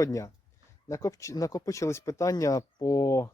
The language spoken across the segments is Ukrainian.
Доброго дня. Накопичились питання по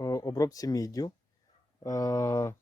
е, обробці міддю. Е,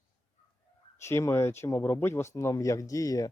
Чим, е, чим обробити в основному, як діє.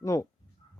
Ну,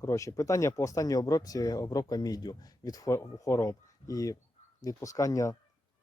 коротше, питання по останній обробці обробка міддю від хвороб і відпускання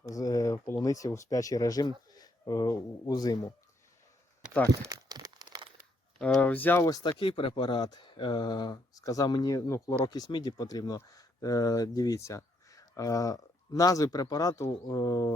з полуниці у спячий режим у зиму. Так. Взяв ось такий препарат. Сказав мені, ну, хлорокіс міді потрібно. Дивіться. Е, Назви препарату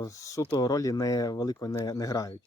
е, суто ролі не великої не, не грають.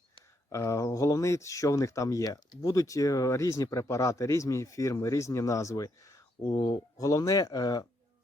Е, Головне, що в них там є. Будуть різні препарати, різні фірми, різні назви. Головне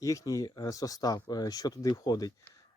їхній состав, що туди входить.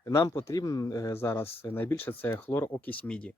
Нам потрібен зараз найбільше це хлорокіс міді.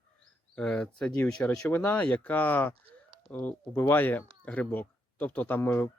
Це діюча речовина, яка убиває грибок. Тобто там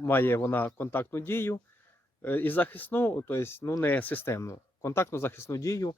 має вона контактну дію і захисну, тобто ну, не системну, контактну захисну дію,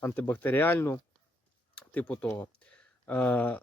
антибактеріальну, типу того. Е,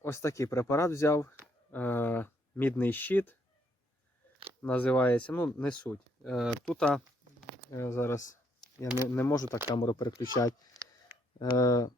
Ось такий препарат взяв. е, Мідний щит називається. Ну, не суть. Е, Тут е, зараз я не, не можу так камеру переключати. Е,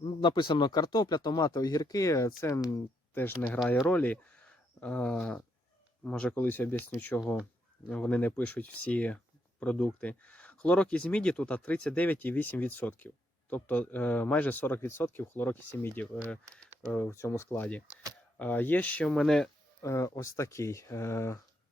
Написано картопля, томати, огірки. Це теж не грає ролі. Може, колись об'ясню, чого вони не пишуть всі продукти. Хлорокіс міді тут 39,8%. Тобто е, майже 40% хлорокісі міді е, е, в цьому складі. Є ще в мене ось такий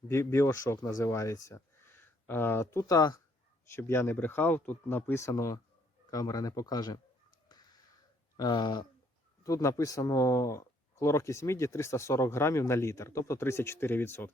біошок називається. Тут, щоб я не брехав, тут написано, камера не покаже. Тут написано хлорокіс міді 340 грамів на літр, тобто 34%.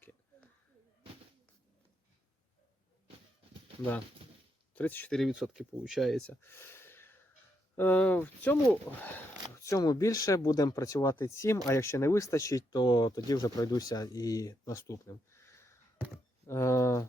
Да, 34% виходить. Е, В цьому, в цьому більше будемо працювати цим, а якщо не вистачить, то тоді вже пройдуся і наступним. Е,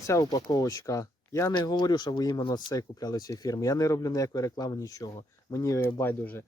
Ця упаковочка. Я не говорю, що ви іменно це купляли цієї фірми. Я не роблю ніякої реклами, нічого. Мені байдуже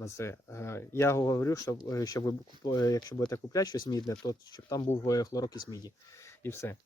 на це. Е, Я говорю, що, е, що ви е, якщо будете купляти щось мідне, то щоб там був хлорокіс міді. І все.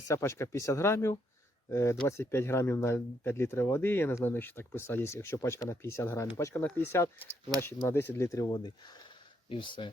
Ця пачка 50 грамів. е, 25 грамів на 5 літрів води. Я не знаю, на що так писати, якщо- пачка на 50 грамів. Пачка на 50, значить на 10 літрів води. І все.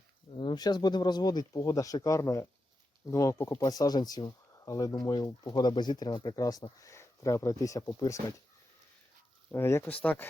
Зараз будемо розводити, погода шикарна. Думав покупати саджанців, але думаю, погода безвітряна, прекрасна. Треба пройтися, попирскати. Якось так.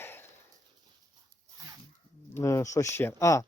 Е, Що ще? А,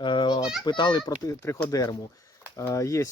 е, питали про триходерму. Е, Є,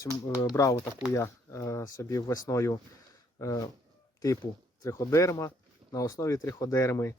брав таку я собі весною типу триходерма. На основі триходерми.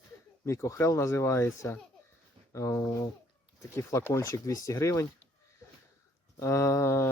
Мікохел називається. Такий флакончик 200 гривень.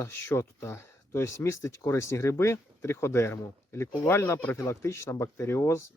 Що тут? Тобто містить корисні гриби, триходерму. Лікувальна, профілактична бактеріоз,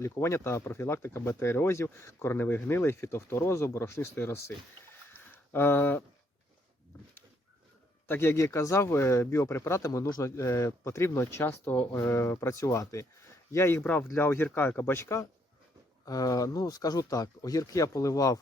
лікування та профілактика бактеріозів, корневих гнилей, фітофторозу, борошнистої роси. Е, так як я казав, е, біопрепаратами нужно, е, потрібно часто е, працювати. Я їх брав для огірка і кабачка. Е, ну, скажу так, огірки я поливав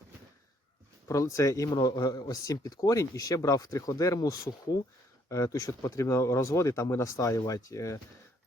це іменно е, ось цим під корінь, і ще брав триходерму суху, е, ту, що потрібно розводити, там і настаювати е,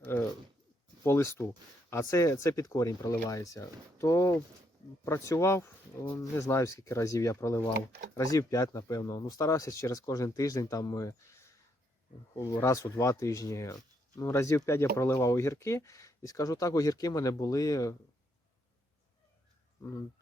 е, по листу. А це, це під корінь проливається. То працював, не знаю скільки разів я проливав. Разів 5, напевно. Ну, старався через кожен тиждень, там е, раз у два тижні. Ну, разів 5 я проливав огірки. І скажу так, огірки в мене були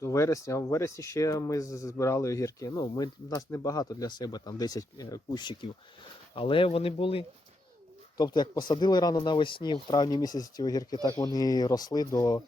до вересня. В вересні ще ми збирали огірки. Ну, ми, нас небагато для себе, там 10 е, кущиків. Але вони були. Тобто, як посадили рано навесні, в травні місяці ці огірки, так вони росли до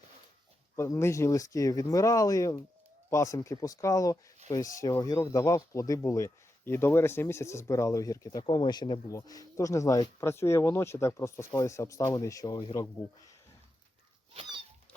нижні листки відмирали, пасинки пускало, тобто огірок давав, плоди були. І до вересня місяця збирали огірки. Такого ще не було. Тож не знаю, працює воно, чи так просто склалися обставини, що огірок був.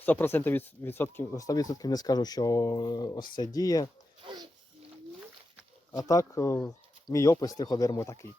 100% від- відсотків, 100% не скажу, що ось це діє. А так, е, мій опис тиходермо такий.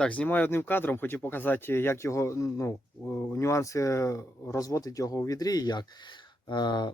Так, знімаю одним кадром, хотів показати, як його, ну, е, нюанси розводить його у відрі. Як. Е,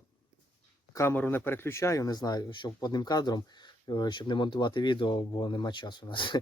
камеру не переключаю, не знаю, щоб одним кадром, е, щоб не монтувати відео, бо нема часу у нас.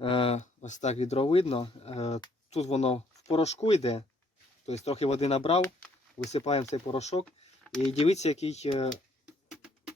Е, ось так відро видно. Е, тут воно в порошку йде. Тобто трохи води набрав, висипаємо цей порошок. І дивіться, який е,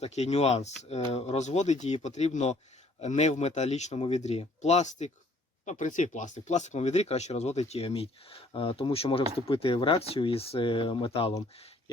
такий нюанс. Е, розводити її потрібно не в металічному відрі. Пластик, в принципі, пластик. В пластиковому відрі краще розводить е, мідь, е, тому що може вступити в реакцію із е, металом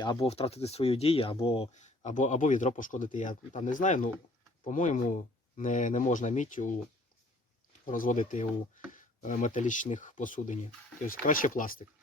або втратити свою дію, або, або, або відро пошкодити. Я там не знаю. Ну, по-моєму, не, не можна мідь у, розводити у металічних посудині. Тобто краще пластик.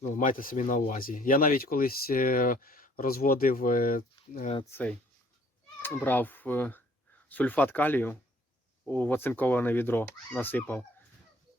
Ну, майте собі на увазі. Я навіть колись розводив цей, брав сульфат калію у оцинковане відро, насипав.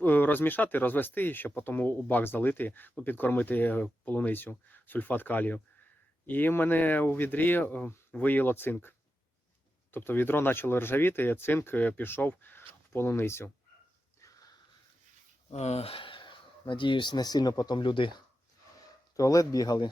Е, Розмішати, розвести, щоб потім у бак залити, ну, підкормити е, полуницю, сульфат калію. І в мене у відрі е, виїло цинк. Тобто відро почало ржавіти, і цинк пішов в полуницю. Надіюсь, не сильно потім люди в туалет бігали.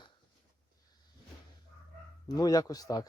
Ну, якось так.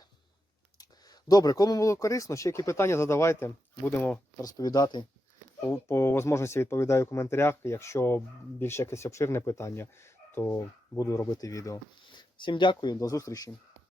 Добре, кому було корисно, ще які питання задавайте, будемо розповідати. По, по можливості відповідаю в коментарях. Якщо більш якесь обширне питання, то буду робити відео. Всім дякую, до зустрічі.